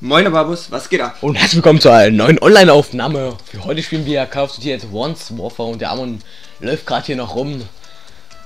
Moin Babus, was geht ab? Und herzlich willkommen zu einer neuen Online-Aufnahme. Für heute spielen wir Call of Duty Once Warfare und der Amon läuft gerade hier noch rum.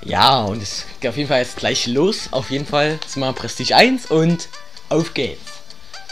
Ja, und es geht auf jeden Fall jetzt gleich los. Auf jeden Fall ist mal Prestige 1 und auf geht's.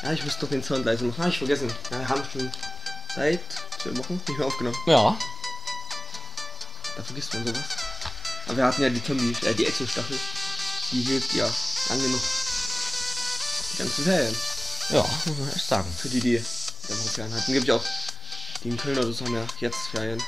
Ja, ich muss doch den Sound leise machen. Hab ich vergessen. Ja, wir haben schon seit zwei Wochen nicht mehr aufgenommen. Ja, Da vergisst man sowas. Aber wir hatten ja die Zombie, äh, die Exo-Staffel. Die hielt ja lange noch die ganzen Ferien. Ja, muss man echt sagen. Für die, die Woche Ferien hatten. Gibt ja auch die in Köln oder so haben ja jetzt Ferien.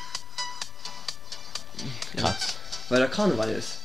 Krass. Weil der Karneval ist.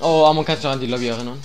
Oh, Amon, kannst du dich noch an die Lobby erinnern?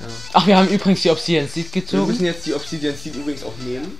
Ja. Ach, wir haben übrigens die Obsidian Seed Wir gezogen. müssen jetzt die Obsidian Steel übrigens auch nehmen.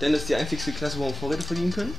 Denn das ist die einzigste Klasse, wo wir Vorräte verdienen können.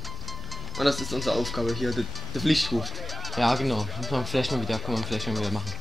Und das ist unsere Aufgabe hier, der, der Pflicht ruft. Ja, genau. Muss man vielleicht mal wieder, kann man vielleicht mal wieder machen.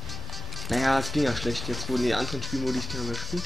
Naja, es ging ja schlecht. Jetzt wurden die anderen Spielmodis keiner mehr spielen.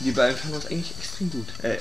Die beiden fanden uns eigentlich extrem gut. Äh,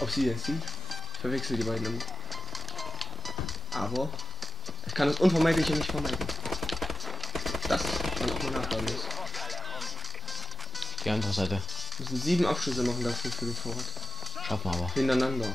Obsidian Steel. Ich verwechsel die beiden immer. Aber ich kann das Unvermeidliche nicht vermeiden. Das man auch mal nachladen muss. Die andere Seite. Wir müssen sieben Abschüsse machen dafür für den Vorrat. Schaffen wir aber. Hintereinander.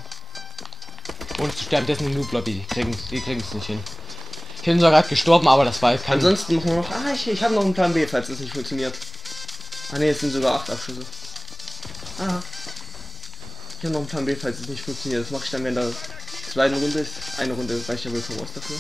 Und zu sterben, das ist eine Noob-Lobby. Die kriegen die kriegen's nicht hin. Ich bin gerade gestorben, aber das war jetzt kein... Ansonsten machen wir noch. Ah, ich, ich habe noch einen Plan B, falls das nicht funktioniert. Ah ne, es sind sogar acht Abschüsse. Ah. Ich habe noch einen Plan B, falls es nicht funktioniert. Das mache ich dann, wenn der zweiten Runde ist. Eine Runde reicht ja wohl vom aus dafür.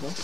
So.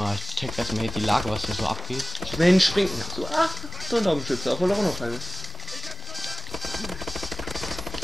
Ah, ich check erstmal hier die Lage, was hier so abgeht. Mensch, springen. So, ach, so ein Daumenschütze, obwohl auch noch ist.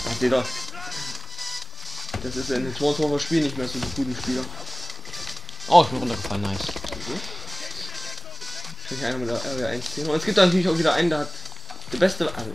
Ach, seht ihr. Das ist in den Tor Spiel nicht mehr so ein guter Spieler. Oh, ich bin runtergefallen, nice. Wahrscheinlich einer mit der RW110. Und es gibt natürlich auch wieder einen, der hat der beste, also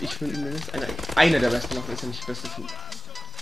ich finde mindestens eine, eine der besten Waffen ist ja nicht die beste.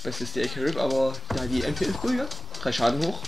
Beste ist die Rip, aber da die MP11 Bulja, drei Schaden hoch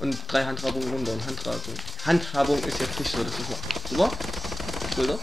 und drei Handhabungen runter und Handhabung. Handhabung ist jetzt nicht so, dass das macht. Super. Bilder.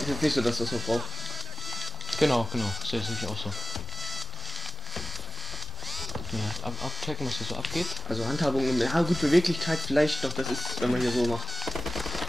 Ist jetzt nicht so, dass das man braucht. Genau, genau. Sehe ich auch so. Ja, ab abchecken, was hier so abgeht. Also Handhabung, ja gut, Beweglichkeit vielleicht doch, das ist, wenn man hier so macht.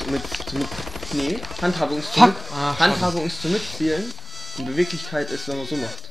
Mit, mit, nee, Handhabung ist zum Ah, Handhabung ist zum Mitzielen und Beweglichkeit ist, wenn man so macht.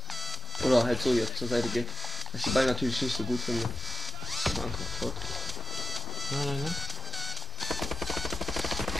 Oder halt so jetzt zur Seite geht. Das ist die Ball natürlich nicht so gut, anguckt. Nein, nein, nein.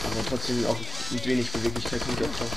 Aber trotzdem auch mit wenig Beweglichkeit kommt ja auch drauf.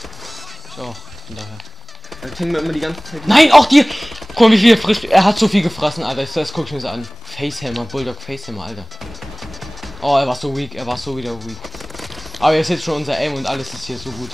Ich auch. Von daher. Dann hängen wir immer die ganze Zeit. Nein, auch dir! Guck mal, wie viel frisch. Er hat so viel gefressen, Alter. Das, das guck ich mir so an. Facehammer, Bulldog Facehammer, Alter. Oh, er war so weak. Er war so wieder weak. Aber jetzt jetzt schon unser Aim und alles ist hier so gut.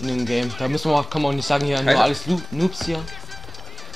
In dem Game. Da müssen wir, kann man auch nicht sagen, hier nur alles Lu- Noobs hier.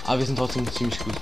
Aber wir sind trotzdem ziemlich gut.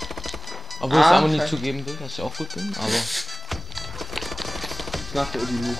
Obwohl ich Ah, es aber nicht zugeben will, dass ich auch gut bin. Aber Nach der Uni nicht.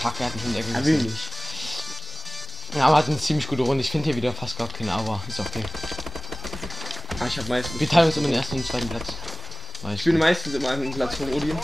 fuck, er hat mich in der Er nicht. Ja, aber hat eine ziemlich gute Runde. Ich finde hier wieder fast gar keine, aber ist okay. Ah, ich habe meistens. Wir teilen uns immer den ersten und zweiten Platz. Weil Ich bin meistens immer einen Platz von Odin.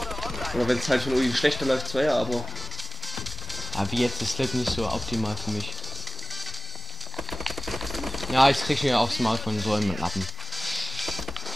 Oder wenn es halt von Odin schlechter läuft, zweier, aber Aber wie jetzt ist das nicht so optimal für mich. Ja, ich krieg mir aufs von so einem Lappen.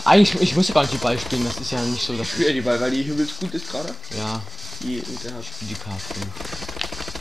Eigentlich, ich muss ja gar nicht die Ball spielen, das ist ja nicht so, dass ich spiele die Ball, weil die übelst gut ist gerade. Ja, Die die Karte.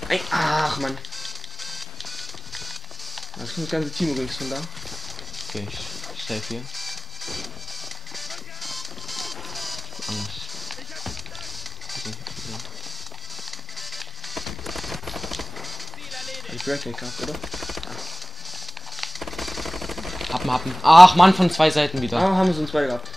Ein, ach man. Das kommt das ganze Team übrigens von da. Okay, ich, ich safe hier. Anders. Ich Breakneck gehabt, oder? Happen, happen. Ach man, von zwei Seiten wieder. Ah, haben wir so ein zwei gehabt.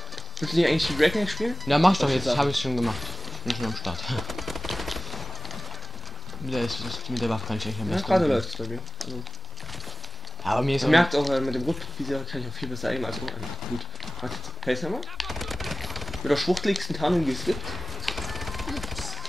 Willst du nicht eigentlich die Breakneck spielen? Ja, mach ich doch jetzt, ist habe ich schon gemacht. Ich bin schon am Start. mit, der, ist- ist- mit der Waffe kann ich eigentlich am Ja, besten. gerade umgehen. läuft es bei mir. Also, Ja, aber mir ist man auch- merkt auch, äh, mit dem Rotvisier kann ich auch viel besser aimen als mit einem. Gut. Warte, Facehammer? Mit der schwuchteligsten Tarnung, die es gibt.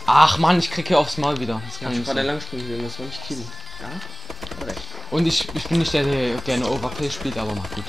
Ach man, ich krieg hier aufs Maul wieder. Das Ich kann hab nicht gerade lang springen sehen, das war nicht Team. Ja? Recht. Und ich, ich bin nicht der, der gerne Overkill spielt, aber macht gut.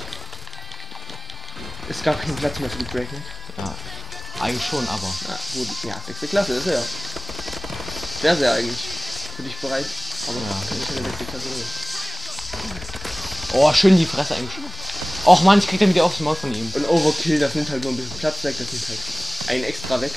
Es gab keinen Platz mehr für die Breakneck. Ja, eigentlich schon, aber Ja, gut. Ja, sechste Klasse ist er ja. Sehr, sehr eigentlich. Für dich bereit. Aber Ja. kann ich in der sechste Klasse nicht. Oh, schön die Fresse eigentlich. Och man, ich krieg dann wieder aufs Maul von ihm. Und Overkill, das nimmt halt nur ein bisschen Platz weg, das nimmt halt einen extra weg.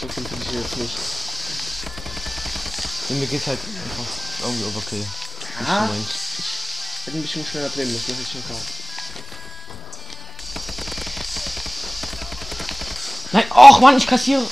So viel finde ich jetzt nicht. Und mir geht's halt einfach irgendwie overkill. Nicht meins. hätte ein bisschen schneller drehen müssen, das ist schon klar. Nein, och Mann, ich kassiere.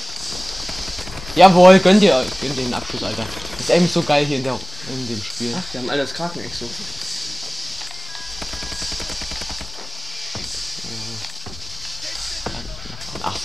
Jawohl, gönn dir, gönn dir den Abschluss, Alter. Das ist eigentlich so geil hier in, der, in dem Spiel. Ach, die haben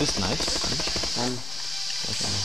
alle das Kraken-Exo. Ach, das ist nice. Mann,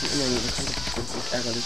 die immer eine bekannte Verschwendung. Ärgerlich.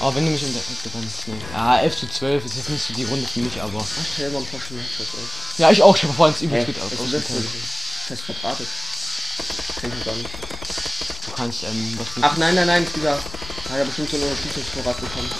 Aber wenn du mich in der Ecke dann ist, ne. Ja, 11 zu 12 ist jetzt nicht so die Runde für mich, aber. Ach, ich mal ein paar aus. Ja, ich auch, ich habe vorhin das übelst Hä? gut aus. Ist das? Fest verdrahtet. Kenn ich gar nicht. Du kannst, ähm, was Ach nein, nein, nein, ist dieser. Ah, ja, bestimmt so einen Unterstützungsvorrat bekommen.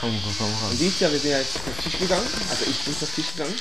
Komm, komm, komm, komm. Und siehst ja, wir sind ja jetzt auf Tisch gegangen. Also ich bin auf Tisch gegangen.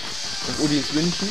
Und Udi ins München.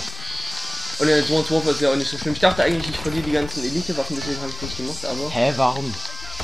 Und der 2 ist ja auch nicht so schlimm. Ich dachte eigentlich, ich verliere die ganzen Elite-Waffen, deswegen habe ich nicht gemacht, aber Hä, warum?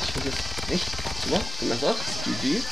ich finde jetzt nicht. Super, das. GG.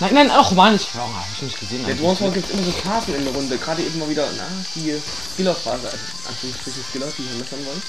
Nein, nein, ach man, ich, oh, hab ich nicht gesehen. Der. Dwarf gibt immer so Phasen in der Runde. Gerade eben mal wieder, na, die Skiller-Phase. Also, Anführungsstrichen Skiller, die hier messern wollen.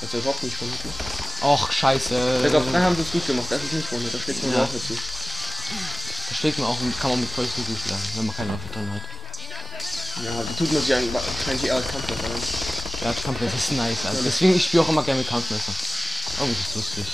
Das ist ja überhaupt nicht von hinten. Och, scheiße. Ich glaube, drei haben sie es gut gemacht. Das ist nicht Runde. Da steht nur Ja. Dwarf dazu. Da schlägt man auch, kann man mit Fäusten durchschlagen, wenn man keine Waffe drin hat. Ja, da tut man sich eigentlich wahrscheinlich eher als Kampfler rein. Ja, Kampfmesser ist nice. Also deswegen, ich spiele auch immer gerne mit Kampfmesser. Oh, das ist lustig.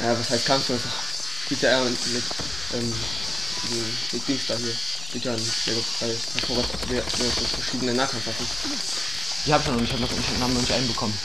Ja, was heißt Kampfmesser? Spielt ja eher mit, mit ähm, mit Dings da hier. Steht ja ein sehr gut wer- wer so verschiedene Nahkampfwaffen. Die hab ich noch nicht, ich hab noch, ich hab noch nicht einen bekommen.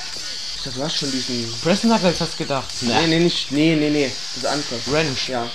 Ich dachte, du hast schon diesen. Preston hat was gedacht. Nee, Ne, nee, nicht. Nee, nee, nee. Das ist andere. Wrench. Ja.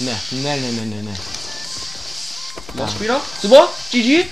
Ne, ne, ne, ne, ne, ne. Noch Spieler. Super. GG.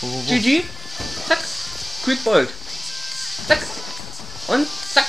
Wo, wo, wo? GG. Zack. Quick Bolt. Zack. Und zack.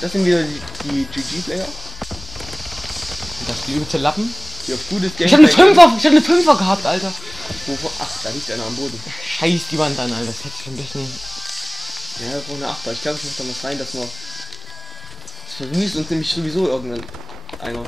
Das sind wieder die, die GG-Player, Das übelste Lappen. die auf gutes Ich hab eine Gameplay- Fünfer, ich hab eine Fünfer gehabt, Alter. Wovon- Ach, da liegt einer am Boden. Scheiß die Wand an, Alter. Das hätte ich ein bisschen. Ja, wir brauchen eine Achter. Ich glaube, ich muss da was rein, dass wir. Das vermisst uns nämlich sowieso irgendein einer.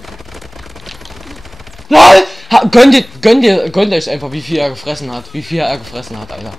LOL! Ha, gönn dir, gönn dir, gönnt euch einfach, wie viel er gefressen hat. Wie viel er gefressen hat, Alter.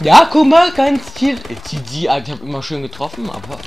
Ja, guck mal, ganz viel. TD, Alter, ich hab immer schön getroffen, aber.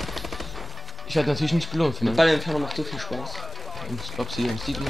Ich werde natürlich nicht belohnt für Mit mein. Ballentfernung macht so viel Spaß. Ich glaub, sie haben Sieg noch.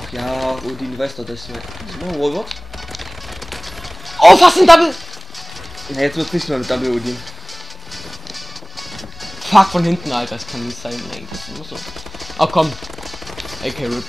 Ach ja, Odin, du weißt doch, dass ich mal Robot. Oh, fast ein Double! Na, jetzt wird's nicht mehr mit Double Odin. Fuck von hinten, Alter, das kann nicht sein. Nein, das immer so. Oh komm. AK RIP.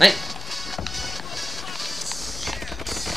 Nein!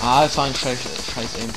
Ah, es war ein scheiß, scheiß Aim.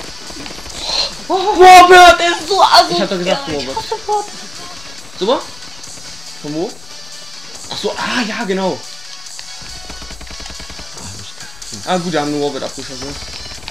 Robert ist so also. Ich hab doch gesagt, Robot. Super? Von wo? Ach so, ah ja, genau. Ah gut, wir haben nur Robot abgeschossen.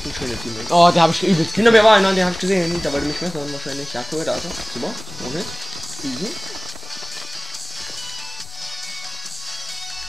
Ein schöner Team. Oh, der habe ich übelst. Hinter mir war einer, den hab ich gesehen. Da wollte mich messern wahrscheinlich. Ja, cool, da ist er. Super. Okay. Easy.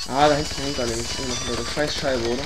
Ah, da hinten hängt er nämlich hinter der scheiß Scheibe, oder?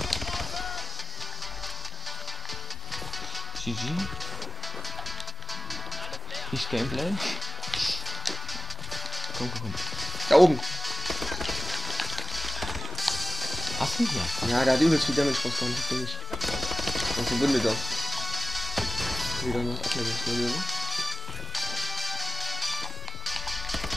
GG. Nicht Gameplay. Komm, komm, komm. Da oben. Hast du? Ja. Ja, der hat übelst viel Damage rausgehauen, bin ich. Und verbündeter. Wieder noch Ablenkungsmodell, ne?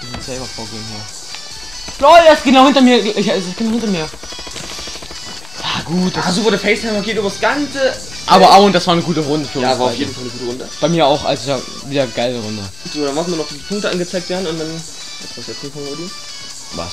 Wir sind selber vorgehen hier. LOL, er ist genau hinter mir. Ich, ist genau hinter mir. Ja, gut. Das Ah, super, der Facetimer geht übers ganze. aber auch, und das war eine gute Runde für Ja, uns. war auf jeden Fall eine gute Runde. Bei mir auch, also ja, wieder geile Runde. So, dann warten wir noch, bis die Punkte angezeigt werden und dann. Was was jetzt nicht von Odin? Was?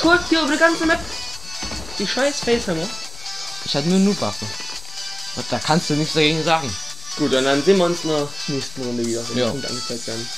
Guck hier über die ganze Map. Die scheiß Facehammer. Ich hatte nur eine Waffe. Da kannst du nichts dagegen sagen. Gut, und dann sehen wir uns in der nächsten Runde wieder, wenn Ja. die Punkte angezeigt werden.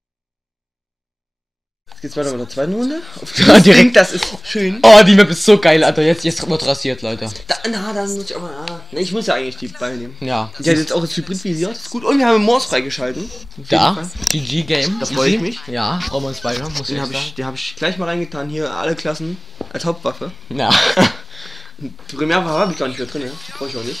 Jetzt weiter mit der zweiten Runde. Ja, direkt. das ist schön. Oh, die Map ist so geil, Alter. Jetzt, jetzt wird rasiert, Leute. Da, na, dann muss ich aber. Ah, ne, ich muss ja eigentlich die Ball nehmen. Ja. Ich hätte jetzt auch das Hybridvisier. Das ist gut. Und wir haben Morse freigeschalten. Da, Fall. GG Game. Da freu ich mich. Ja, brauchen wir uns weiter, muss Den habe ich, den hab ich gleich mal reingetan. Hier alle Klassen als Hauptwaffe. Ja. Die Primärwaffe habe ich gar nicht mehr drin, ja. Brauche ich auch nicht.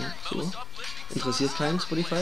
Ja, so. Interessiert keinen Spotify.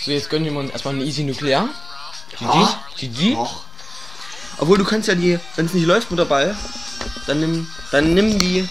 So, jetzt gönnen wir uns erstmal eine Easy Nuklear. GG? GG? Obwohl du kannst ja die, wenn es nicht läuft mit der Ball, dann nimm, dann nimm die,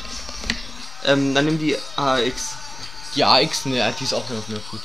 ähm, dann nimm die AX. Die AX, ne, die ist auch noch mehr gut.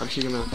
Hab ich hier gemerkt.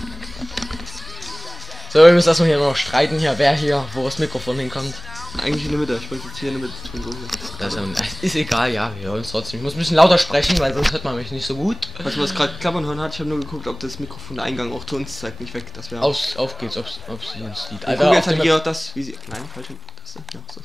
So, wir müssen erstmal hier noch streiten hier, wer hier, wo das Mikrofon hinkommt. Eigentlich in der Mitte. Ich wollte jetzt hier in der Mitte tun. Das ist, ähm, ist egal, ja, wir hören uns trotzdem. Ich muss ein bisschen lauter sprechen, weil sonst hört man mich nicht so gut. Falls man es gerade klappern hören hat, ich habe nur geguckt, ob das Mikrofon der Eingang auch zu uns zeigt, nicht weg. Das wäre. Aus, auf geht's, ob, sie uns sieht. Auf jetzt halt hier das, wie sie. Nein, falsche Taste. Ja, so.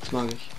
Das mag ich.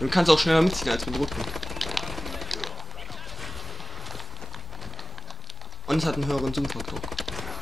Du kannst auch schneller mitziehen als mit Rücken. Und es hat einen höheren Zoom-Faktor.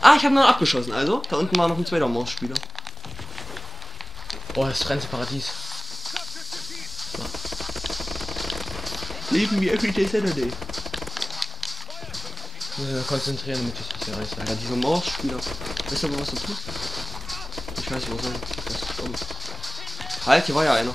Ah, ich habe noch abgeschossen, also. Da unten war noch ein zweiter Maus-Spieler. Oh, das Frenzy Paradies. Leben wie Everyday Saturday. Ich muss mich konzentrieren, damit ich das hier reiße. Alter, dieser Maus-Spieler. Weißt du aber, was du tust? Ich weiß, wo sein. Das ist. Halt, hier war ja einer.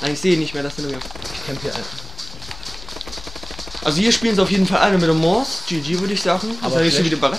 Nein, ich sehe ihn nicht mehr, das sind wir. Ich kämpfe hier ein. Also hier spielen sie auf jeden Fall alle mit dem Morse. GG würde ich sagen. Aber ich schlecht. wieder unten.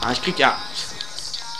Ah, ich krieg ja.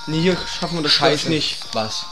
Nee, hier schaffen wir das Scheiß Scheiße. nicht. Was?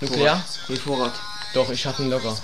Nuklear? Nee, Vorrat. Doch, ich schaffe ihn locker.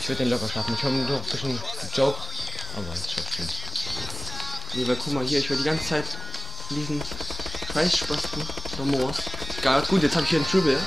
Ich würde den locker schaffen. Ich habe nur ein bisschen Joke. Aber ich schaff schon. Nee, weil guck mal hier, ich war die ganze Zeit diesen Scheißspasten der Morse. Geil, gut, jetzt habe ich hier einen Triple.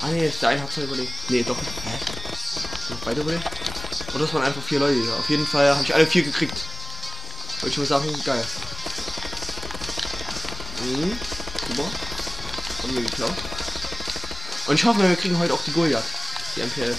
Ah jetzt der eine hat's noch überlegt. Nee, doch. Hä? Noch beide überlegt? Oder das waren einfach vier Leute hier. Auf jeden Fall habe ich alle vier gekriegt. Wollte ich mal sagen, geil. Mhm, super. Haben wir geklaut. Und ich hoffe, wir kriegen heute auch die Goliath. Die MPL.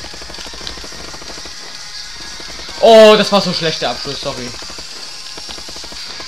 Oh, das war so schlecht der Abschluss, sorry.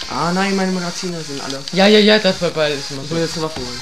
Ah nein, meine Magazine sind alle. Ja, ja, ja, das war bei ist immer Ich muss jetzt eine Waffe holen.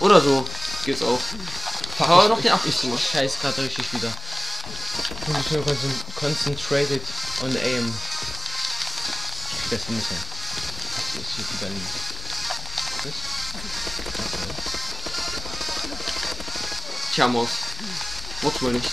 Oder so. Geht's auch. Aber noch den Abschluss Ich, scheiß gerade richtig wieder. Ich concent concentrated on aim. Ich das nicht hin. Das ist hier wieder ein. Was? Tja, Maus. Wird wohl nicht.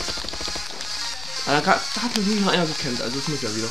Aber da, da hat natürlich noch einer gekämpft, also es muss ja wieder.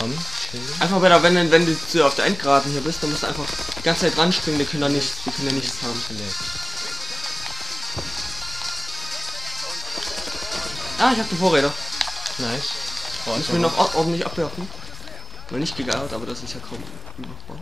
Komm, chill. Einfach bei der, wenn, wenn du auf der Endgeraden hier bist, dann musst du einfach die ganze Zeit dran springen, die können da nichts, die können ja nichts haben. Ah, ich hab den Vorräder. Nice. Oh, mir aber- noch ord- ordentlich abwerfen. Mal nicht gegeiert, aber das ist ja kaum machbar.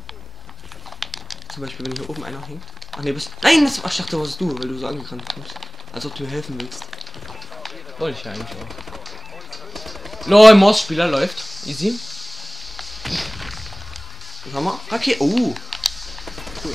Zum Beispiel, wenn hier oben einer hängt. Ach nee, bist. Nein, das, ach, ich dachte, was du, weil du so angekannt kommst. Als ob du mir helfen willst. Wollte ich ja eigentlich auch. Lol, Moss-Spieler läuft. Easy. Was haben wir? Okay, oh. Cool.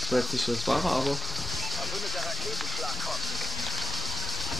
Das war jetzt nicht so das Wahre, aber.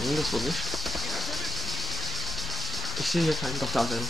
Nein, das wird nicht. Ich sehe hier keinen. Doch, da ist einer.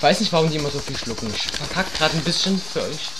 Ich weiß nicht, warum die immer so viel schlucken. Ich verkackt gerade ein bisschen für euch.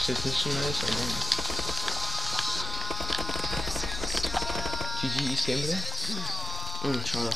Ist jetzt nicht so nice, aber. GG East Gameplay. Hm, schade.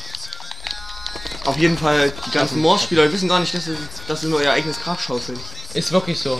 Auf jeden Fall, die ganzen Morse-Spieler die wissen gar nicht, dass sie, dass sie nur ihr eigenes Grab schaufeln. Ist wirklich so.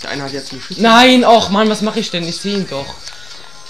Der eine hat jetzt einen Schützen. Nein, och Mann, was mache ich denn? Ich sehe ihn doch.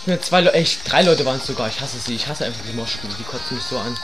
Nur zwei Leute, echt, drei Leute waren es sogar. Ich hasse sie. Ich hasse einfach die Moschspiele. Die kotzen mich so an.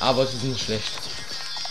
Aber sie sind schlecht.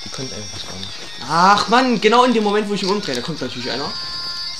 Die können einfach gar nicht. Ach Mann, genau in dem Moment, wo ich ihn umdrehe, da kommt natürlich einer.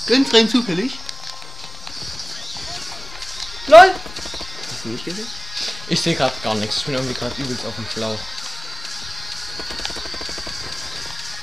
Ganz rein zufällig. LOL! Hast du nicht gesehen? Ich sehe gerade gar nichts. Ich bin irgendwie gerade übelst auf dem Schlauch.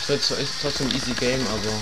Wird zwar ist trotzdem easy game, aber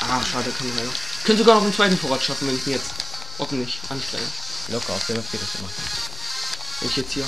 Ah, schade, kann man leider. Können sogar noch einen zweiten Vorrat schaffen, wenn ich mir jetzt ordentlich anstrenge. locker auf der Map geht das immer. Wenn ich jetzt hier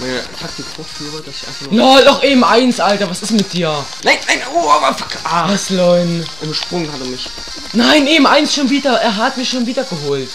meine Taktik fortführe, dass ich einfach nur. Lol, noch eben eins, Alter. Was ist mit dir? Nein, nein, oh, aber fuck. Ah, Was, Leute? im Sprung hat er mich. Nein, eben eins schon wieder. Er hat mich schon wieder geholt.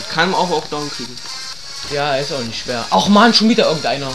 Ich kann auch, auch down kriegen. Ja, ist auch nicht schwer. Auch Mann, schon wieder irgendeiner.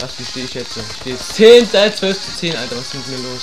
Was, wie stehe ich jetzt? Ich stehe jetzt 10, 12 zu 10, Alter. Was ist mit mir los?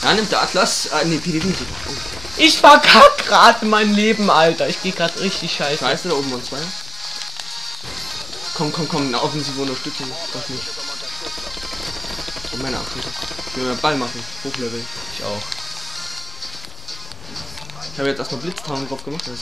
Da nimmt der Atlas. Äh, nee. Oh, Ich verkack gerade mein Leben, Alter. Ich gehe gerade richtig scheiße. scheiße, da oben waren zwei. Komm, komm, komm, eine offensive Unterstützung. Das nicht. Und meine Abschlüsse. Ich will mehr Ball machen. Hochlevel. Ich auch. Ich habe jetzt erstmal Blitztarnung drauf gemacht. Das,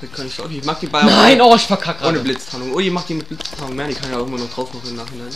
das kann ich so. Ich mag die Ball Nein, oh, ich verkacke ohne gerade. Blitztarnung. Oh, ihr macht die mit Blitztarnung mehr. Die kann ja auch immer noch drauf machen im Nachhinein.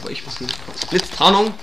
Aber ich mach die nicht drauf. Blitztarnung.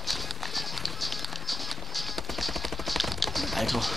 Alter.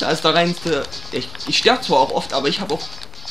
Da ist der reinste. Ich, ich sterbe zwar auch oft, aber ich habe auch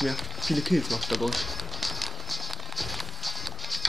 mehr viele Kills macht dadurch.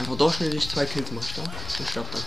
Einfach durchschnittlich zwei Kills macht da. Und sterbt dann.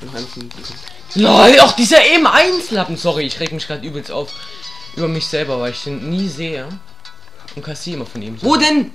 Wenn einer von kommt. Lol, auch dieser eben 1 Lappen. Sorry, ich reg mich gerade übelst auf über mich selber, weil ich den nie sehe. Und kassiere immer von ihm. Wo denn?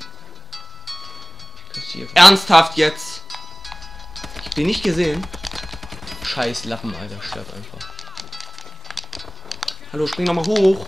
Ernsthaft jetzt? Ich bin nicht gesehen. Scheiß Lappen, Alter. Sterb einfach. Hallo, spring noch mal hoch.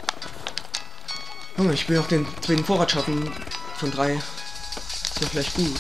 Junge, ich will auf den zweiten Vorrat schaffen. Von drei. Ist ja vielleicht gut.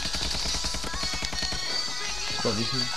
Das war wissen.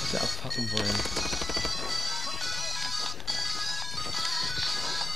Was wir abpacken wollen.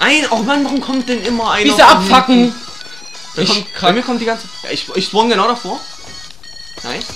Nein, oh Mann, warum kommt denn immer einer? Diese abfacken! Ich kommt, bei mir kommt die ganze. Ja, ich, ich spawn genau davor. Nice.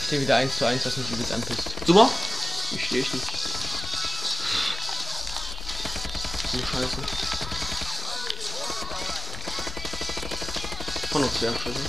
Ich stehe wieder 1 zu 1, was mich übelst anpisst. Super. Ich stehe ich nicht. So scheiße. Von Abschlüsse.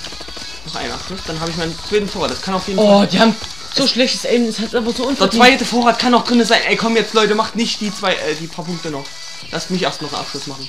Noch ein Abschluss, dann habe ich meinen zweiten Vorrat. Das kann auf jeden Oh, Fall. die haben so schlechtes Aim, das hat aber so Der unverdient. zweite Vorrat kann noch drin sein. Ey, komm jetzt, Leute, macht nicht die zwei, äh, die paar Punkte noch. Lasst mich erst noch einen Abschluss machen.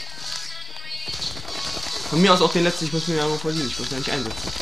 Von mir aus auch den letzten, ich muss mir ja noch verdienen, ich muss ja nicht einsetzen.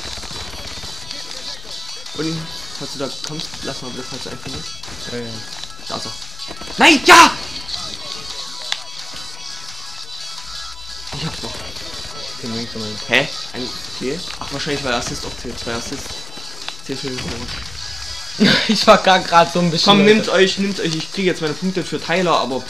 Und falls du da kommst, lass mal bitte, falls du einfach nicht. Ja, ja. Da ist er. Nein, ja! Ich hab's noch. Hä? Ein, okay. Ach, wahrscheinlich, weil Assist auch zählt. Zwei Assists. Zählt für den Vorrat. Ich war gerade so ein bisschen. Komm, nehmt euch, nehmt euch. Ich kriege jetzt meine Punkte für Tyler, aber.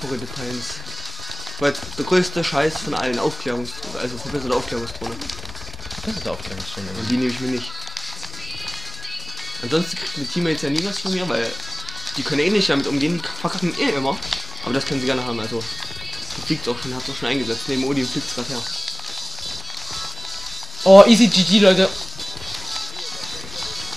Teilen ist. Weil der größte Scheiß von allen Aufklärungs... Also verbesserte Aufklärungsdrohne. Das ist auch ganz schön. Und die nehme ich mir nicht. Ansonsten kriegt die Teammates ja nie was von mir, weil die können eh nicht damit umgehen, die verkacken eh immer. Aber das können sie gerne haben, also. Die fliegt auch schon, hat's auch schon eingesetzt. Neben Odin fliegt's gerade her. Oh, easy GG, Leute.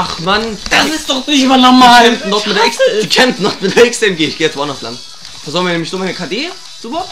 Ach man, Das ist doch nicht mal normal. Die campen dort mit der X, die campen dort mit der XMG. Ich gehe jetzt woanders lang. Versorgen wir nämlich so meine KD. Super.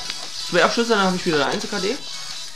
Zwei Abschlüsse, dann habe ich wieder eine 1 KD.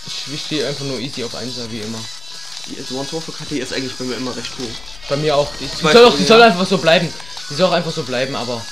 Ich, ich stehe einfach nur easy auf 1 wie immer. Die ist One Tor für KD ist eigentlich bei mir immer recht hoch. Bei mir auch. Die, die soll, auch, die soll einfach so bleiben. Die soll auch einfach so bleiben, aber.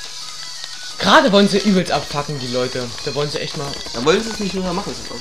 Gerade wollen sie übelst abfacken, die Leute. Da wollen sie echt mal. Da wollen sie es nicht nur machen, sie auch.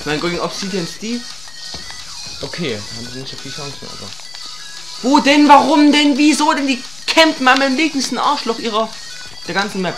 Ich meine, gegen Obsidian Steve. Okay, haben sie nicht so viel Chancen, aber. Wo denn, warum denn, wieso denn? Die campen am entlegensten Arschloch ihrer der ganzen Map.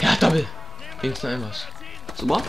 Ja, Double. Wenigstens ein was. Super.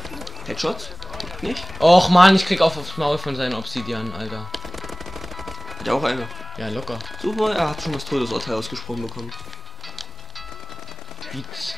Headshots. Nicht? Och man, ich krieg auf aufs Maul von seinen Obsidian, Alter. Hat ja auch eine. Ja, locker. Super, er hat schon das Todesurteil ausgesprochen bekommen. Beats.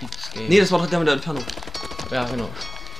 Beats Game. Nee, das war doch der mit der Entfernung. Ja, genau.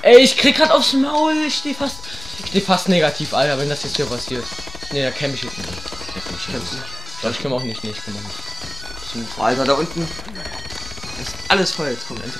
Ey, ich krieg grad aufs Maul. Ich steh fast. Ich steh fast negativ, Alter, wenn das jetzt hier passiert. Nee, da camp ich jetzt nicht. Ich Kennst nicht. Doch, ich kann auch nicht. Nee, ich kann auch nicht. Oh, Alter, da unten ist alles voll. Jetzt kommt hier?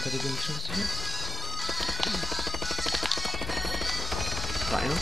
da einer.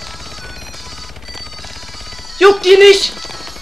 Juckt die nicht!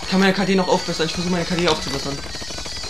Ich kann meine KD noch aufbessern. Ich versuche meine KD aufzubessern.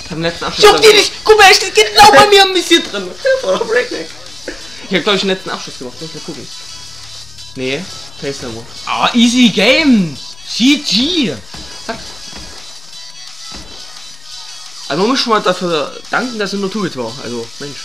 Ich habe letzten Abschluss. Juckt die nicht! Guck mal, er steht genau bei mir ein bisschen drin. Ich habe glaube ich den letzten Abschluss gemacht. Muss mal gucken. Nee, Face Demo. Ah, easy game! GG! Also man muss schon mal dafür danken, dass er nur Tubit war. Also, Mensch.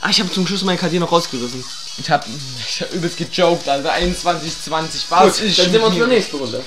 Ah, ich habe zum Schluss meine KD noch rausgerissen. Ich hab, ich hab übelst gejoked, Alter. 21, 20, Gut, was dann ist sehen wir uns in der nächsten Runde.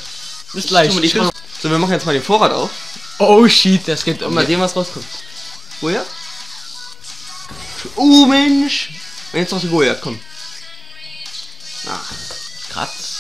Bis gleich. So, ich mach- so, wir machen jetzt mal den Vorrat auf Oh shit, das geht um mal sehen, was rauskommt. Woher? Oh Mensch! Und jetzt noch die Goliath, komm. Ah, Kratz.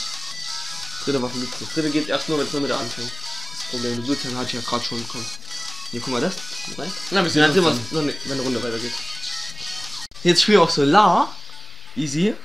Dritte Waffe gibt's nicht. Dritte geht erst nur, wenn es nur mit der anfängt. Das Problem, du Blutzellen hatte ich ja gerade schon bekommen. Hier, guck mal das. Rein. Na, wir dann sehen wir uns, noch ne- wenn eine Runde weitergeht. Jetzt spielen wir auch Solar. Easy.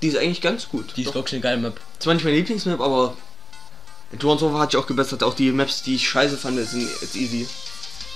Die ist eigentlich ganz gut. Die ist Doch. wirklich eine geile Map. Zwar nicht meine Lieblingsmap, aber Advanced Warfare hat sich auch gebessert. Auch die Maps, die ich scheiße fand, sind jetzt easy.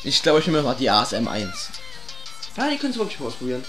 Ich glaube, ich nehme mal die ASM 1. Ja, die können es wirklich mal ausprobieren.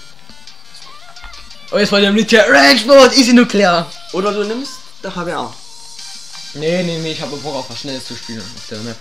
Oh, jetzt war der Militär. Range Mode, easy nuklear. Oder du nimmst der HBA. Nee, nee, nee, ich habe Bock auf was Schnelles zu spielen auf der Map.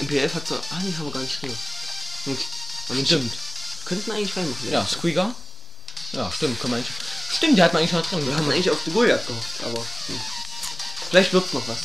MPF hat so. Ah, nee, haben wir gar nicht drin. Aber Stimmt. Könnten wir eigentlich reinmachen. Ja, Squeaker. Ja, stimmt, kann man eigentlich. Stimmt, die hat man eigentlich noch drin. Wir haben eigentlich auf die Goliath gehofft, aber. Hm. Vielleicht wird's noch was.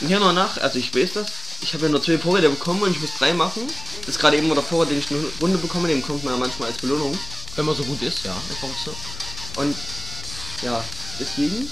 Und hier noch nach, also ich weiß das. Ich habe ja nur zwei Vorräte bekommen und ich muss drei machen. Das ist gerade eben der Vorrat, den ich eine Runde bekomme, den kommt man ja manchmal als Belohnung. Wenn man so gut ist, ja, ich hoffe so. Und ja, deswegen.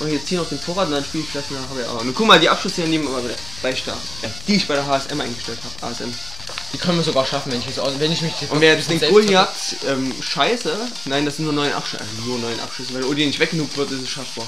Und jetzt hier noch den Vorrat und dann spiele ich vielleicht nachher auch. Und guck mal, die Abschlussserien nehmen aber bei Start. Ja, die ich bei der HSM eingestellt habe. ASM. Die können wir sogar schaffen, wenn ich, jetzt, wenn ich mich Und wer jetzt selbst- Goliath, ähm, scheiße. Nein, das sind nur neun Abschüsse. Also nur neun Abschüsse. Wenn Odi nicht weggenug wird, ist es schaffbar.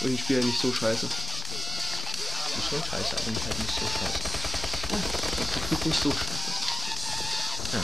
Und ich spiele nicht so scheiße. ist schon scheiße, aber halt nicht so scheiße. Das ist nicht so scheiße. Ja.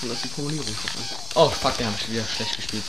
Kommt auf die Formulierung drauf an. Oh fuck, der habe ich wieder schlecht gespielt.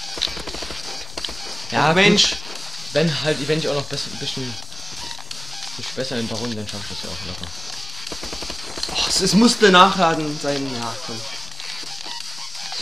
Ja, Mensch. Gut. Wenn halt, wenn ich auch noch besser, ein bisschen mich besser in der Runde, dann schaffe ich das ja auch locker. Och, es, es musste nachladen sein. Ja, komm.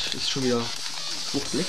Das ist schon wieder Fruchtblick.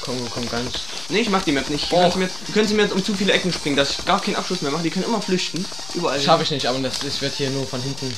Kongo kommt ganz. Nee, ich mach die Map nicht. Mir, die können sie mir jetzt um zu viele Ecken springen, dass ich gar keinen Abschluss mehr mache. Die können immer flüchten. Überall. Schaffe ich nicht, aber das, das wird hier nur von hinten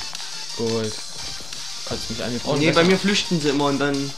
geholt. Kannst mich an, wir brauchen Nee, besser- bei mir flüchten sie immer und dann.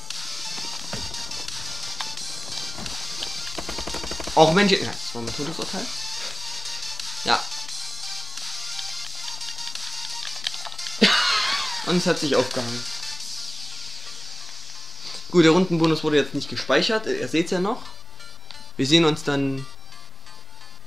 Auch wenn ich. Ja, das war mein Todesurteil. Ja. Und es hat sich aufgehangen. Gut, der Rundenbonus wurde jetzt nicht gespeichert. Ihr seht es ja noch. Wir sehen uns dann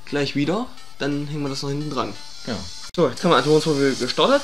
gleich wieder. Dann hängen wir das noch hinten dran. Ja. So, jetzt haben wir Atomusprobe gestartet.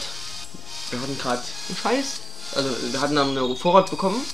Wir hatten gerade einen Scheiß. Also wir hatten dann einen Vorrat bekommen.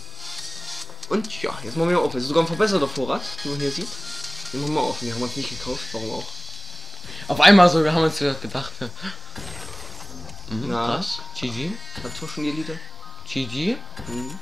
Und ja, jetzt machen wir auf. Es ist sogar ein verbesserter Vorrat, wie man hier sieht. Machen wir auf. Den haben wir uns nicht gekauft. Warum auch? Auf einmal so, wir haben uns gedacht. Mhm, Na. krass. GG. Zwar schon die Elite. GG. Hm.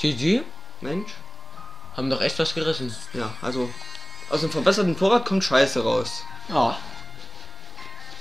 GG. Mensch. Haben doch echt was gerissen. Ja, also aus dem verbesserten Vorrat kommt Scheiße raus. Ja.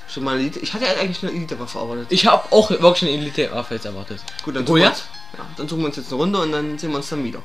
Schon mal Elite. Ich hatte ja eigentlich eine Elite-Waffe erwartet. Ich habe auch wirklich eine Elite-Waffe jetzt erwartet. Gut, dann Goliath? suchen wir uns- Ja, dann suchen wir uns jetzt eine Runde und dann sehen wir uns dann wieder.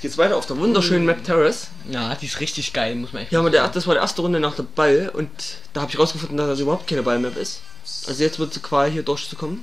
Jetzt geht's weiter auf der wunderschönen Map Terrace. Ja, die ist richtig geil, muss man echt Ja, aber der, das war die erste Runde nach der Ball und da habe ich rausgefunden, dass das überhaupt keine Ballmap ist. Also jetzt wird sie quasi hier durchzukommen.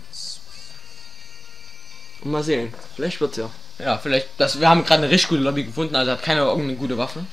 Und mal sehen. Vielleicht wird's ja. Ja, vielleicht. Das, wir haben gerade eine richtig gute Lobby gefunden, also hat keiner irgendeine gute Waffe.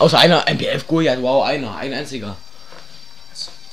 Außer einer MPF Goliath, wow, einer, ein einziger.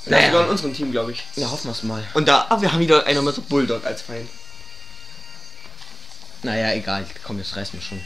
Ja, Naja. sogar in unserem Team, glaube ich. Ja, hoffen wir es mal. Und da, ah, wir haben wieder einer mit Bulldog als Feind. Naja, egal, komm, das reißt mir schon.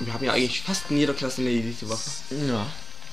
Wir haben ja eigentlich fast in jeder Klasse eine Elite-Waffe. Ja.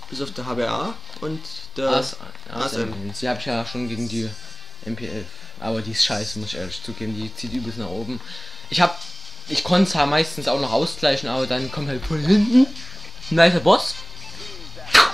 Bis auf der HBA und der... As, As, ASM. Die habe ich ja schon gegen die MP11. Aber die ist scheiße, muss ich ehrlich zugeben. Die zieht übelst nach oben. Ich hab. Ich konnte zwar meistens auch noch ausgleichen, aber dann kommt halt von hinten ein nicer Boss.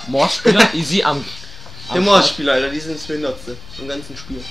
Morspieler, easy am. am Der Start. Mars-Spieler, Alter, die sind das Behindertste im ganzen Spiel.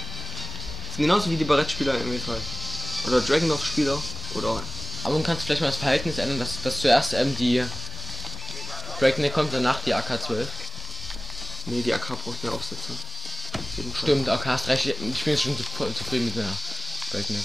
Sind genauso wie die Barrett-Spieler im E3. Oder Dragonov-Spieler. Oder Aber du kannst vielleicht mal das Verhältnis ändern, dass, dass zuerst ähm, die Breakneck kommt, danach die AK-12. Nee, die AK braucht mehr Aufsätze. Stimmt, AK ist recht. Ich bin jetzt schon zufrieden mit der Breakneck.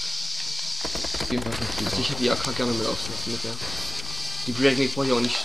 Auf jeden Fall schon Also ich hätte die AK gerne mit Aufsätzen mit der. Die Breakneck brauche ich auch nicht.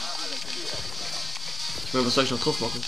Ich meine, was soll ich noch drauf machen?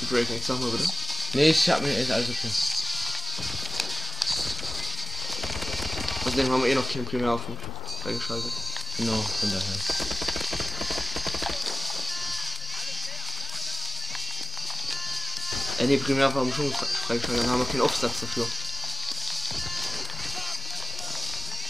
Die Breakneck, sag mal bitte. Nee, ich hab mir ist alles okay. Außerdem haben wir eh noch keinen Primärwaffen freigeschaltet. Genau, von daher. Äh, nee, Primärwaffe haben wir schon fre- freigeschaltet, dann haben wir keinen Aufsatz dafür.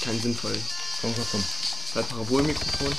Kein sinnvoll. Komm, komm, komm. Halt Parabolmikrofon.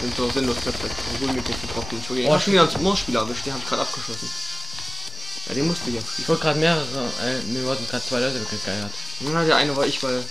Sind so sinnlos plötzlich. Parabolmikrofon braucht nicht. Oh, schon wieder einen Moorspieler erwischt, den hab ich gerade abgeschossen. Ja, den musste ich Ich abschießen. wollte gerade mehrere, äh, mir wurden gerade zwei Leute weggegeiert. Ja, der eine war ich, weil.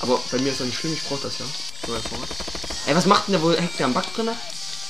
Aber bei mir ist das nicht schlimm, ich brauch das ja. Ey, was macht denn der wohl? Hängt der am Bug drin?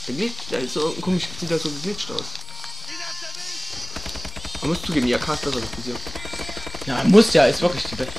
Der glitscht, der ist so komisch, sieht da so geglitscht aus. Man muss zugeben, die AK ist besser als Visier. Ja, muss ja, ist wirklich die beste.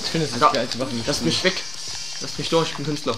Ich finde, es ist die geilste Waffe. Spiel. mich weg. Lasst mich durch, ich bin Künstler.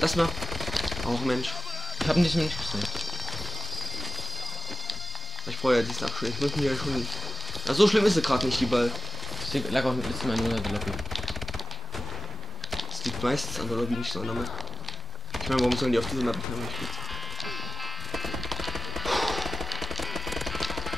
Lass mal. Auch Mensch. Ich habe nicht mehr nicht gesehen. Ich brauche ja diesen Abschluss. Ich muss mir ja schon Ja, so schlimm ist sie gerade nicht, die Ball. Das lag auch letztes Mal nur der Lobby. Das liegt meistens an der Lobby nicht so an der Map. Ich meine, warum sollen die auf diese Map gut?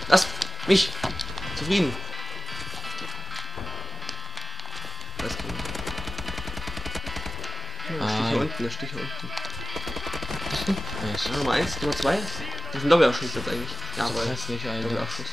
Lass mich zufrieden. Das geht. Ja, der Stich hier unten, der Stich hier unten. Nice. Ja, Nummer 1, Nummer 2. Das ist ein Doppelabschuss jetzt eigentlich. Ja, aber hässlich, Alter. Doppelabschuss.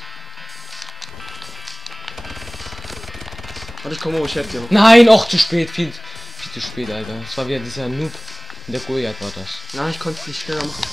Warte, ich komme, ich helfe dir. Nein, auch zu spät, viel, viel zu spät, Alter. Das war wieder dieser Noob. In der Goliath war das. Na, ich konnte es nicht schneller machen.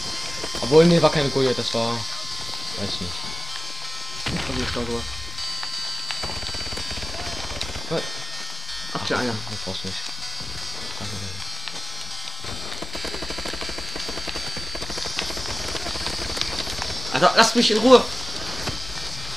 Obwohl, nee, war keine Goliath, das war. Weiß nicht. Ich habe nicht gemacht. Was? Ach, der einer. Das brauchst du nicht. Alter, lass mich in Ruhe.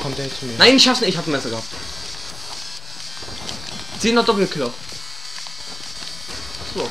kommt der jetzt zu mir? Nein, ich schaff's nicht. Ich hab ein Messer gehabt. 10er Doppelkiller. So.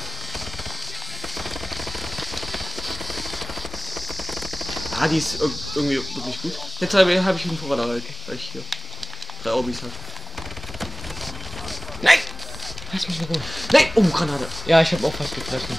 Ah, die ist ir- irgendwie wirklich gut. Jetzt habe hab ich einen Vorrat erhalten, weil ich hier drei Orbis habe. Nein! Lass mich in Ruhe. Nein! Oh, Granate. Ja, ich habe auch fast gefressen.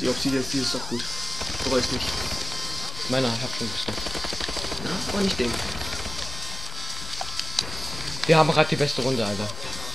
Die Obsidian, die ist doch gut. Bereue es nicht. Meiner, ich hab schon gefressen. Ja, aber nicht den. Wir haben gerade die beste Runde, Alter.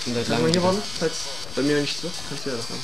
Mal langen hier warten, falls bei mir nichts wird, kannst du ja noch haben.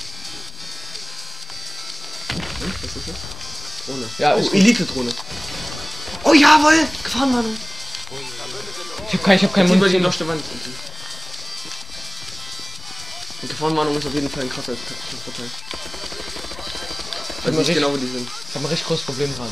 Hm, was ist das? Drohne. Ja, oh. Elite-Drohne. Oh jawohl! Gefahrenwarnung! Ich habe kein, ich hab kein Jetzt über die Wand. Und Gefahrenwarnung ist auf jeden Fall ein krasser Vorteil. hab Weiß nicht richtig- genau, wo die sind. Ich habe ein richtig großes Problem gerade.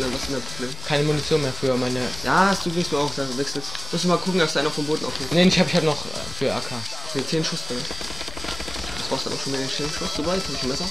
Was hast du Problem? Keine Munition mehr für meine. Ja, du gingst mir auch, da wechselst. Musst du mal gucken, dass da einer vom Boden aufhört. Nee, ich habe ich hab noch äh, für AK. Ne, 10 Schuss drin. Das brauchst du dann auch schon mit den 10 Schuss hab ich ein Messer.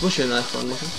Muss ich den einfach anmachen.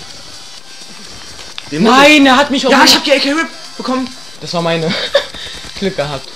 Den Nein, er hat mich Ich... auch. Ja, ich hab die AK Rip bekommen. Das war meine. Glück gehabt.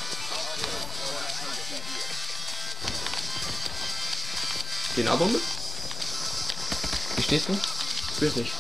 Den A-Bombe? Wie stehst du? Ich weiß nicht.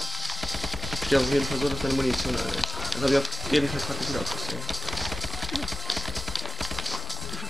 Ich stehe auf jeden Fall so, dass meine Munition alle ist. Also hab ich auf jeden Fall gerade nicht wieder ausgezogen.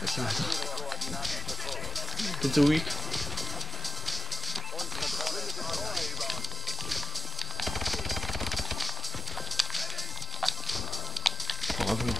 Scheiße, Alter. Bin so weak.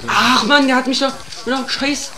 Ach man, der hat mich da wieder scheiß.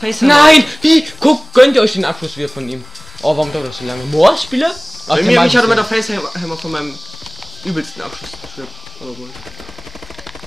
Face Nein! Wie? Guck, gönnt ihr euch den Abschluss wieder von ihm? Oh, warum dauert das so lange? Moor-Spiele? Ach, Bei mir, mag ich hatte ja. der Facehammer von meinem übelsten Abschluss gestrippt. Aber wohl.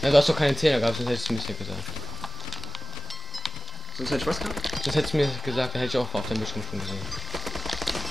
Ja, du hast doch keine Zähne gehabt, sonst hättest du mir das ja gesagt. Sonst hätte ich was gehabt. Das hättest du mir gesagt, da hätte ich auch auf deinem Bildschirm schon gesehen.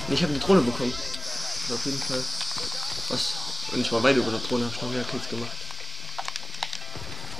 Ich habe eine Drohne bekommen. Also auf jeden Fall. Was? Und ich war weit über der Drohne, habe ich noch mehr Kills gemacht.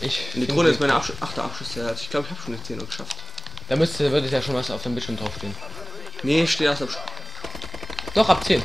Ich. Und die Drohne ist meine Absch achte Abschussserie. Also ich glaube, ich habe schon eine 10 geschafft. Da müsste, würde ja schon was auf dem Bildschirm draufstehen. Nee, ich stehe erst ab. Doch, ab 10.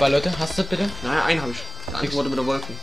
Zwei Leute, hast du bitte? Naja, einen habe ich. Wurde mit der Wolken.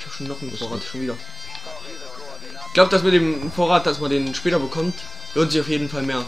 Ich habe schon noch einen Vorrat, schon wieder. Ich glaube, dass mit dem Vorrat, dass man den später bekommt, lohnt sich auf jeden Fall mehr.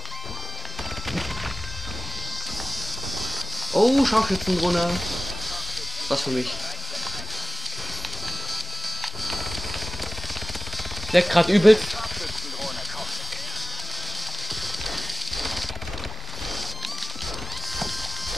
Oh, Scharfschützendrohne. Was für mich. Leckt gerade übelst.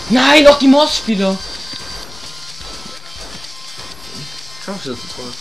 Nein, auch die Moss-Spieler. Scharfschützendrohne.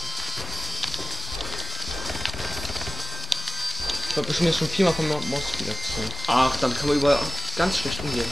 Ich hab bestimmt jetzt schon viermal vom Moss-Spieler gesehen. Ach, damit kann man überall ganz schlecht umgehen.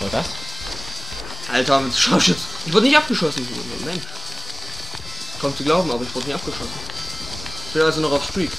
Was war das? Alter, mit Scharfschütz. Ich wurde nicht abgeschossen. Mensch. Kaum zu glauben, aber ich wurde nicht abgeschossen. Ich bin also noch auf Streak.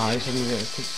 Ah, ich hab mir geguckt.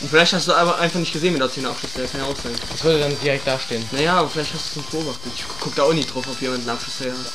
Und vielleicht hast du aber einfach nicht gesehen mit der 10 Abschluss, der kann ja auch sein. Das würde dann direkt dastehen. Naja, aber vielleicht hast du es nicht beobachtet. Ich guck da auch nicht drauf, ob jemand einen Abschluss her hat.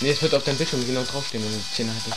Ne, es wird auf deinem Bildschirm genau draufstehen, wenn du die 10 hättest.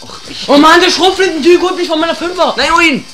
Och, ich. Oh Mann, der Schrotflinten-Typ holt mich von meiner 5er! Nein, Oin!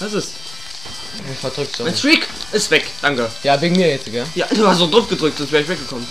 Was ist? Ich verdrückt so. Mein Streak ist weg. Danke. Ja, wegen mir jetzt, gell? Ja, du hast doch drauf gedrückt, sonst wäre ich weggekommen.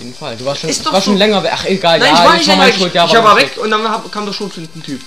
Jeden Fall. Du warst schon, Ist doch warst schon so. länger weg. Ach egal, Nein, ja, ich war nicht war länger weg. Ja, ich war mein weg und dann hab, kam doch schon ein Typ.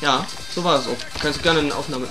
Ja, so war es auch. Kannst du gerne eine Aufnahme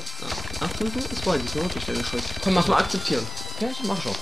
nachfinden? Das war wirklich deine Schuld. Komm, mach man akzeptieren. Ja, das mach ich auch.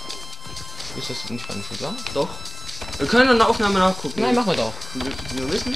Ist das nicht Schuld, wa? Doch. Wir können in der Aufnahme nachgucken. Nein, machen wir doch. Wie wir wissen.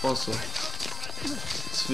Brauchst du. Das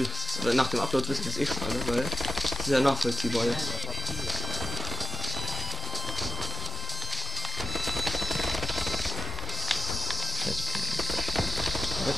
das- Nach dem Upload wissen wir es eh schon alle, weil es ist ja nachvollziehbar jetzt.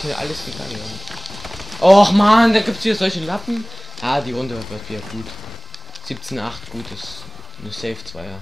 Hier alles gegangen. Och man, da gibt's hier solche Lappen. Ah, die Runde wird wieder gut. 17,8 gut ist eine Safe 2 ja.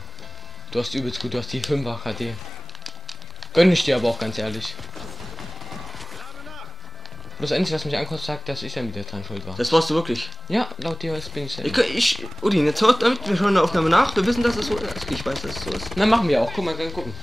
Du hast übelst gut, du hast die 5er KD. Gönn ich dir aber auch ganz ehrlich. Bloß endlich, was mich ankommt, sagt, dass ich dann wieder dran schuld war. Das warst du wirklich. Ja, laut dir bin ich Ich, ich Udin, jetzt hört damit, wir schauen in der Aufnahme nach. Wir wissen, dass es so ist. Ich weiß, dass es so ist. Na, machen wir auch. Guck mal, dann gucken.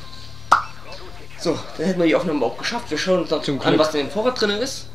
So, dann hätten wir die Aufnahme auch geschafft. Wir schauen uns dann Zum an, Glück. was in dem Vorrat drin ist.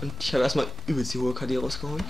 Und ich habe erstmal übelst die hohe KD rausgeholt.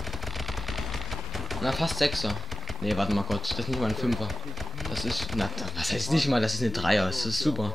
Na, fast 6er. Nee, warte mal Gott, das ist nicht mal ein 5er. Das ist, na, was heißt nicht mal, das ist eine 3er, das ist super.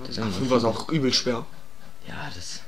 Das ist ein Fünf war auch übel schwer. Ja, das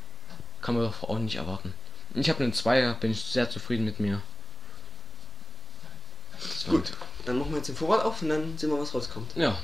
kann man doch auch nicht erwarten. Ich habe einen Zweier, bin ich sehr zufrieden mit mir. Das Gut, dann machen wir jetzt den Vorrat auf und dann sehen wir, was rauskommt. Ja,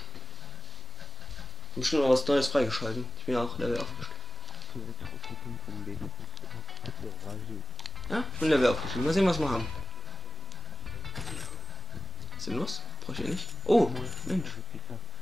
Ich habe bestimmt noch was Neues freigeschalten. Ich bin ja auch Level aufgestiegen. Ja, ich bin Level aufgestiegen. Mal sehen, was wir haben. Sinnlos? Brauche ich eh nicht. Oh, Mensch.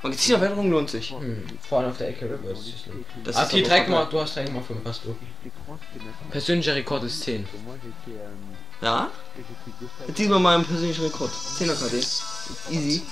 Magazinerweiterung lohnt sich. hm, vorne auf der Ecke River ist es schlimm. Das Ah, ist die trägt mal, du hast 3,5, hast du. Persönlicher Rekord ist 10. Ja? Diesmal mal ein persönlicher Rekord. 10er KD. Easy.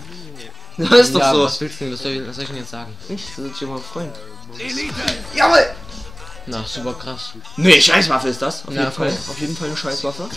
Das ist doch ja, so. was willst du denn, was soll, ich- was soll ich denn jetzt sagen? Nicht, das würde ich immer freuen. Jawohl! Na, super krass. Nee, Scheißwaffe ist das. Auf Ja, jeden Fall. Auf jeden Fall eine Scheißwaffe.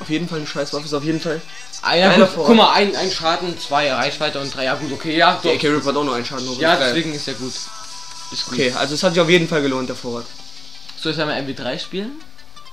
Auf jeden Fall eine Scheißwaffe. Ist auf jeden Fall. Ah, ja, gut, guck mal, ein, ein Schaden, zwei Reichweite und drei, ja gut, okay, ja, Der. AK Rip hat auch nur einen Schaden. nur Ja, geil. deswegen ist ja gut. Ist gut. Okay, also es hat sich auf jeden Fall gelohnt, der Vorrat. So, jetzt einmal MW3 spielen.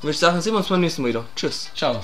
Und ich sage, dann sehen wir uns beim nächsten Mal wieder. Tschüss. Ciao.